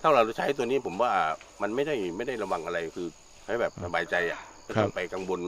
ถ้าเราใช้ตัวนี้ผมว่ามันไม่ได้ไม่ได้ระวังอะไรคือใช้แบบสบายใจอะไม่ต้องไปกังวล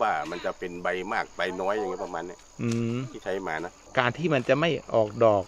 ว่ามันจะเป็นใบมากใบน้อยอย่างเงี้ยประมาณเนี้ยอืมที่ใช้มานะการที่มันจะไม่ออกดอก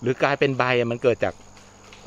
หรือกลายเป็นใบอะมันเกิดจาก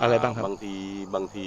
อะไรบ้างครับบางทีบางที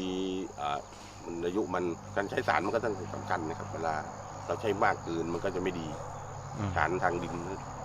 อ่ามันอายุมันการใช้สารมันก็ต้องสำคัญนะครับ เวลาเราใช้มากเกินมันก็จะไม่ดีอืมสารทางดิน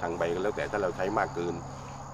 ทางใบก็แล้วแต่ถ้าเราใช้มากเกิน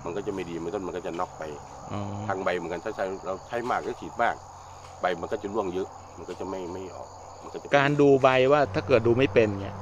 มันก็จะไม่ดีมันต้นมันก็จะน็อกไปอ๋อทางใบเหมือนกันถ้าใช้เราใช้มากก็ฉีดมาก ใบมันก็จะร่วงเยอะ มันก็จะไม่ไม่ออก มันก็จะการดูใบว่าถ้าเกิดดูไม่เป็นเนี่ย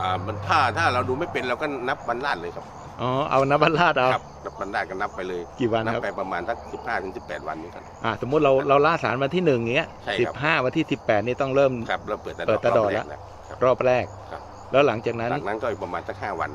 อ่ามันถ้าถ้าเราดูไม่เป็นเราก็นับวันลาดเลยครับอ๋อเอาน้ำบัลลาดเอาครับนับวันลาดก็นับไปเลยกี่วันนับครับไปประมาณสักสิบห้าถึงสิบแปดวันนี้ครับอ่าสมมุติเราเราล่าสารวันที่หนึ่งเงี้ยใช่สิครับบห้าวันที่สิบแปดนี่ต้องเริ่มครับเราเปิดแต่เปิดแต่ดอกรบแล้วรกครับรอบแรกครับแล้วหลังจากนั้นหลังนั้นก็อีกประมาณสักห้าวัน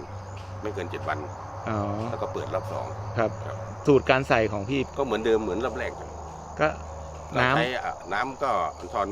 ไม่เกินเจ็ดวัน อ๋อแล้วก็เปิดรอบสองครับ ครับ สูตรการใส่ของพี่ก็เหมือนเดิมเหมือนรอบแรกครับก็เราน้ำใช้อะน้ำก็อันทอน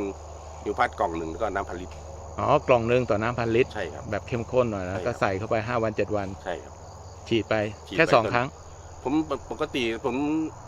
ยูพัดกล่องหนึ่งแล้วก็น้ำผลิตอ๋อกล่องหนึ่งต่อน้ำพันลิตร ใช่ครับ แบบเข้มข้นหน่อยนะใช่ครับก็ใส่เข้าไปห้าวันเจ็ดวัน ใช่ครับ ฉีดไปฉีดแค่ ไปสองจนครั้ง ผมปกติผม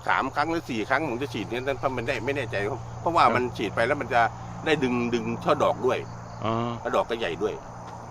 สามครั้งหรือสี่ครั้งผมจะฉีดเนี่ยนั้นเพราะมันได้ไม่แน่ใจครับเพราะว่าครับ มันฉีดไปแล้วมันจะได้ดึงดึงช่อดอกด้วยอ๋อ แล้วดอกก็ใหญ่ด้วย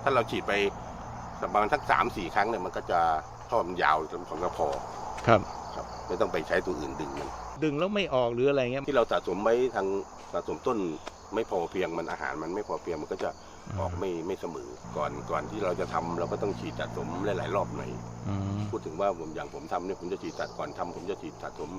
ถ้าเราฉีดไป ประมาณสักสามสี่ครั้งเนี่ยมันก็จะช่อมันยาวของกระพอครับ ครับ ไม่ต้องไปใช้ตัวอื่นดึงมันดึงแล้วไม่ออกหรืออะไรเงี้ย ที่เราสะสมไว้ทางสะสมต้นไม่พอเพียงมันอาหารมันไม่พอเพียงมันก็จะออกไม่ไม่เสมอก่อนก่อนที่เราจะทำเราก็ต้องฉีดสะสมหลายๆรอบหน่อยอืมพูดถึงว่าผมอย่างผมทำเนี่ยผมจะฉีดสัดก่อนทำผมจะฉีดสะสม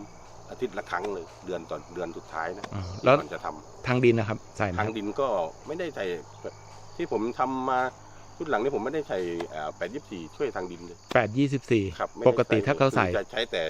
อาทิตย์ละครั้งเลยเดือนต่อเดือนสุดท้ายนะอ่าแล้วก่อนจะทำทางดินนะครับ ใส่ไหมทางดินก็ไม่ได้ใส่ที่ผมทำมา ชุดหลังนี่ผมไม่ได้ใส่แปดยี่สี่ช่วยทางดินเลยแปดยี่สิบสี่ครับไม่ได้ปกติถ้าเขาใส่จะใช้แต่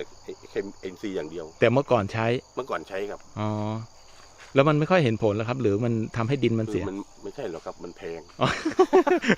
เคมเอ็นซีอย่างเดียว แต่เมื่อก่อนใช้เมื่อก่อนใช้ครับอ๋อแล้วมันไม่ค่อยเห็นผลแล้วครับ หรือมันทำให้ดินมันคืเสีอยมันไม่ใช่หรอกครับมันแพงอ๋อ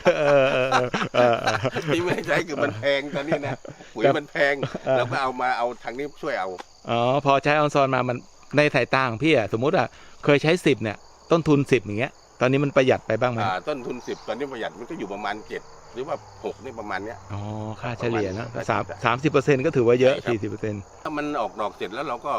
เออเออเออเออเออที่ไม่ได้ใช้คือมันแพงตอนนี้นะปุ๋ยครับมันแพงเออแล้วก็เอามาเอาทางนี้ช่วยเอาอ๋อพอใช้ออนซอนมามันในสายตาของพี่อะสมมุติอะเคยใช้สิบเนี่ย ต้นทุนสิบอย่างเงี้ย ตอนนี้มันประหยัดไปบ้างไหมอ่าต้นทุนสิบตอนนี้ประหยัดมันก็อยู่ประมาณเจ็ดหรือว่าหกนี่ประมาณเนี้ยอ๋อค่าเฉลี่ยนะประมาณสามใช่สามสิบเปอร์เซ็นก็ถือว่าเยอะใช่ครับสี่สิบเปอร์เซ็นถ้ามันออกดอกเสร็จแล้วเราก็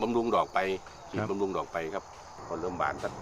บำรุงดอกไปฉีดครับบำรุงดอกไปครับพอเริ่มบานสัก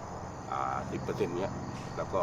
อ่าสิบเปอร์เซ็นต์เนี้ยแล้วก็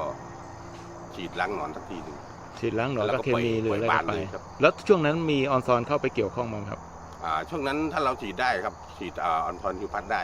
ฉีดล้างหนอนสักทีหนึ่งฉีดล้างหนอนแล้วก็ก็เคมีหรืออะไรปล่อยก็ไปบานเลยครับแล้วช่วงนั้นมีออนซอนเข้าไปเกี่ยวข้องมั้งครับอ่าช่วงนั้นถ้าเราฉีดได้ครับฉีดอ่าออนทอนยูพัดได้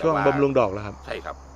ช่วงแต่าบำรุงดอกแล้วครับ ใช่ครับอืม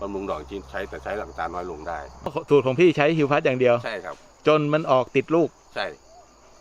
บำรุงดอกใช้แต่ใช้หลังตาน้อยลงได้ สูตรของพี่ใช้ฮิวพัดอย่างเดียว ใช่ครับ จนมันออกติดลูก ใช่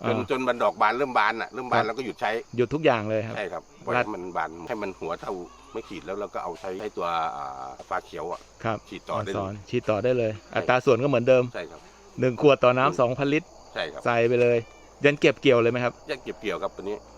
จนอ่าจนมันดอกบานเริ่มบานอะ เริ่มบาครันบแล้วก็หยุดใช้ หยุดทุกอย่างเลยครับ ใช่ครับปล่อยรัดให้มันบานให้มันหัวเท่าไม่ขีดแล้วเราก็เอาใช้ให้ตัวอ่าฟ้าเขียวอะครับฉีดต่อได้นเลซอนยฉีดต่อได้เลยใช่อัตราส่วนก็เหมือนเดิม ใช่ครับหนึ่งขวดต่อน้ำสองพันลิตร ใช่ครับ ใส่ไปเลย ยันเก็บเกี่ยวเลยไหมครับแยกเก็บเกี่ยวครับตัวนี้